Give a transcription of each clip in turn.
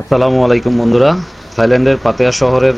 আসসালামু আলাইকুম বন্ধুরা। থাইল্যান্ডের পাতেয়া শহরের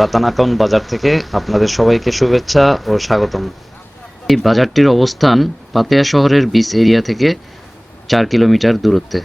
রাতানাকাউন বাজার থেকে আপনাদের সবাইকে শুভেচ্ছা ও স্বাগতম। এই বাজারটির অবস্থান পাতেয়া শহরের বিচ এরিয়া থেকে চার কিলোমিটার দূরত্বে।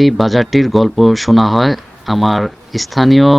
এই বাজারটির গল্প শোনা হয় আমার স্থানীয়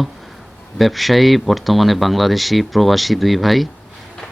ব্যবসায়ী, বর্তমানে বাংলাদেশি প্রবাসী দুই ভাই,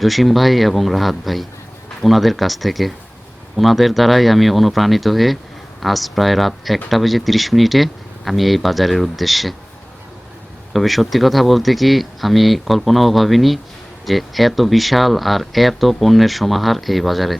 জসিম ভাই এবং রাহাত ভাই। ওনাদের কাছ থেকে। ওনাদের দ্বারাই আমি অনুপ্রাণিত হয়ে আজ প্রায় রাত একটা বেজে তিরিশ মিনিটে আমি এই বাজারের উদ্দেশ্যে। তবে সত্যি কথা বলতে কি, আমি কল্পনাও ভাবিনি যে এত বিশাল আর এত পণ্যের সমাহার এই বাজারে।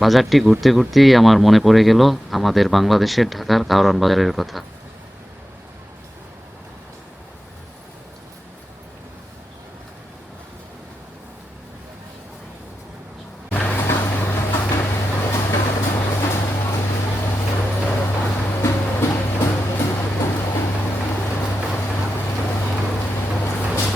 বাজারটি ঘুরতে ঘুরতেই আমার মনে পড়ে গেল আমাদের বাংলাদেশের ঢাকার কাওরান বাজারের কথা।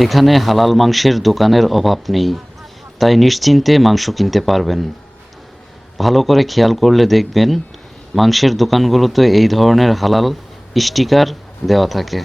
এখানে হালাল মাংসের দোকানের অভাব নেই, তাই নিশ্চিন্তে মাংস কিনতে পারবেন। ভালো করে খেয়াল করলে দেখবেন মাংসের দোকানগুলোতে এই ধরনের হালাল স্টিকার দেওয়া থাকে।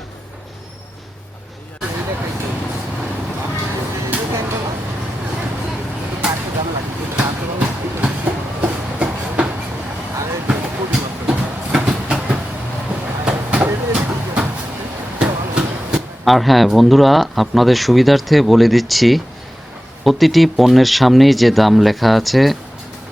আর হ্যাঁ বন্ধুরা, আপনাদের সুবিধার্থে বলে দিচ্ছি, প্রতিটি পণ্যের সামনেই যে দাম লেখা আছে,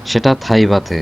সেটা থাইবাতে।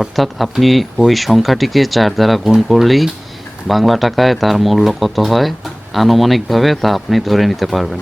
অর্থাৎ আপনি ওই সংখ্যাটিকে চার দ্বারা গুণ করলেই বাংলা টাকায় তার মূল্য কত হয়, আনুমানিকভাবে তা আপনি ধরে নিতে পারবেন।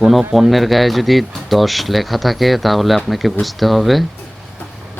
কোনো পণ্যের গায়ে যদি দশ লেখা থাকে, তাহলে আপনাকে বুঝতে হবে,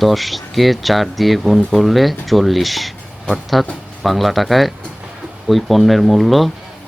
দশকে চার দিয়ে গুণ করলে চল্লিশ, অর্থাৎ বাংলা টাকায় ওই পণ্যের মূল্য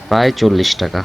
প্রায় চল্লিশ টাকা।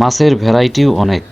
মাছের ভ্যারাইটিও অনেক।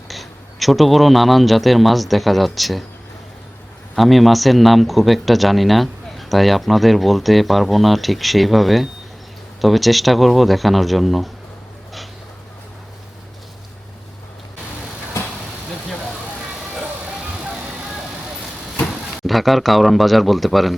ছোট বড় নানান জাতের মাছ দেখা যাচ্ছে। আমি মাছের নাম খুব একটা জানি না, তাই আপনাদের বলতে পারব না ঠিক সেইভাবে, তবে চেষ্টা করব দেখানোর জন্য। ঢাকার কাউরান বাজার বলতে পারেন।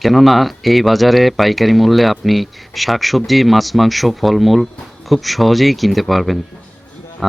কেননা এই বাজারে পাইকারি মূল্যে আপনি শাকসবজি মাছ মাংস ফলমূল খুব সহজেই কিনতে পারবেন।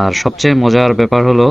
আর সবচেয়ে মজার ব্যাপার হলো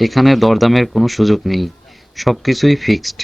এখানে দরদামের কোনো সুযোগ নেই সব কিছুই ফিক্সড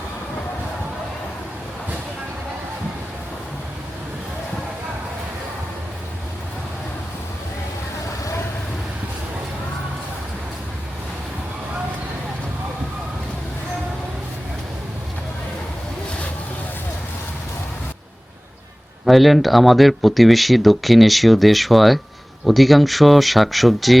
থাইল্যান্ড আমাদের প্রতিবেশী দক্ষিণ এশীয় দেশ হওয়ায় অধিকাংশ শাকসবজি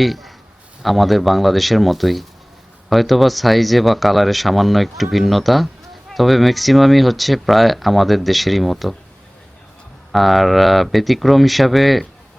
আমাদের বাংলাদেশের মতোই। হয়তোবা সাইজে বা কালারে সামান্য একটু ভিন্নতা, তবে ম্যাক্সিমামই হচ্ছে প্রায় আমাদের দেশেরই মতো। আর ব্যতিক্রম হিসাবে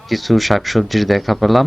কিছু শাকসবজির দেখা পেলাম,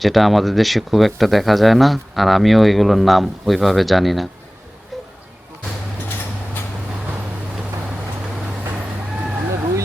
যেটা আমাদের দেশে খুব একটা দেখা যায় না, আর আমিও এগুলোর নাম ওইভাবে জানি না।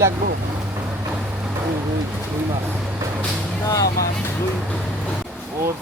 মাছ। না মাছ ওর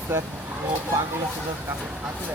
ও পাগলের সাথে কাছে আসলে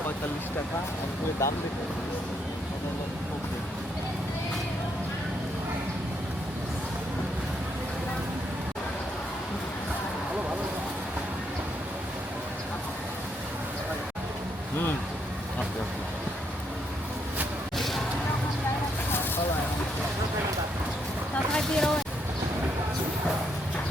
পঁয়তাল্লিশ টাকা দাম দেখে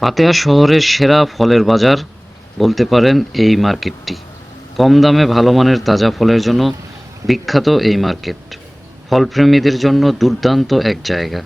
পাতেয়া শহরের সেরা ফলের বাজার বলতে পারেন এই মার্কেটটি। কম দামে ভালো মানের তাজা ফলের জন্য বিখ্যাত এই মার্কেট। ফলপ্রেমীদের জন্য দুর্দান্ত এক জায়গা।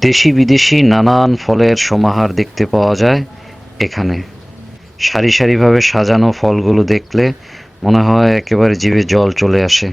দেশি বিদেশি নানান ফলের সমাহার দেখতে পাওয়া যায় এখানে। সারি সারিভাবে সাজানো ফলগুলো দেখলে মনে হয় একেবারে জীবে জল চলে আসে।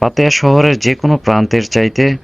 পাতেয়া শহরের যে কোনো প্রান্তের চাইতে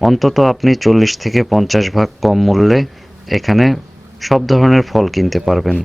অন্তত আপনি চল্লিশ থেকে পঞ্চাশ ভাগ কম মূল্যে এখানে সব ধরনের ফল কিনতে পারবেন।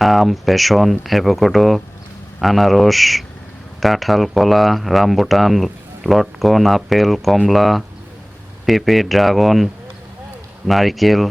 আম, পেশন, অ্যাভোকাডো, আনারস, কাঁঠাল, কলা, রামবুটান, লটকন, আপেল, কমলা, পেঁপে, ড্রাগন, নারিকেল,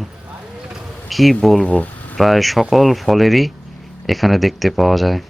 কি বলব, প্রায় সকল ফলেরই এখানে দেখতে পাওয়া যায়।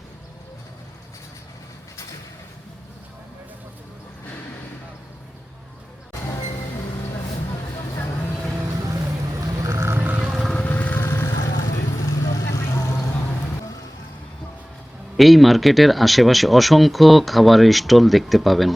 এই মার্কেটের আশেপাশে অসংখ্য খাবারের স্টল দেখতে পাবেন।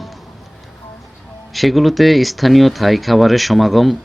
সেগুলোতে স্থানীয় থাই খাবারের সমাগম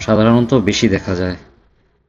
সাধারণত বেশি দেখা যায়।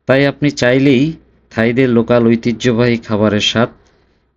তাই আপনি চাইলেই থাইদের লোকাল ঐতিহ্যবাহী খাবারের স্বাদ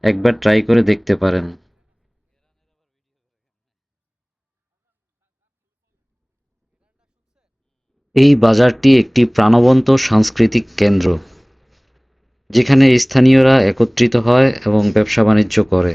একবার ট্রাই করে দেখতে পারেন। এই বাজারটি একটি প্রাণবন্ত সাংস্কৃতিক কেন্দ্র। যেখানে স্থানীয়রা একত্রিত হয় এবং ব্যবসা বাণিজ্য করে।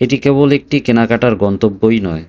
এটি কেবল একটি কেনাকাটার গন্তব্যই নয়,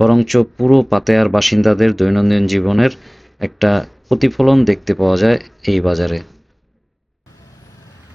বরঞ্চ পুরো পাতেয়ার বাসিন্দাদের দৈনন্দিন জীবনের একটা প্রতিফলন দেখতে পাওয়া যায় এই বাজারে।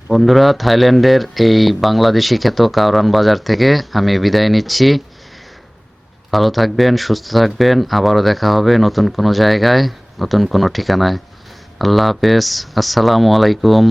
বন্ধুরা, থাইল্যান্ডের এই বাংলাদেশি খ্যাত কাওরান বাজার থেকে আমি বিদায় নিচ্ছি। ভালো থাকবেন, সুস্থ থাকবেন। আবারও দেখা হবে নতুন কোনো জায়গায়, নতুন কোনো ঠিকানায়। আল্লাহ হাফেজ। আসসালামু আলাইকুম।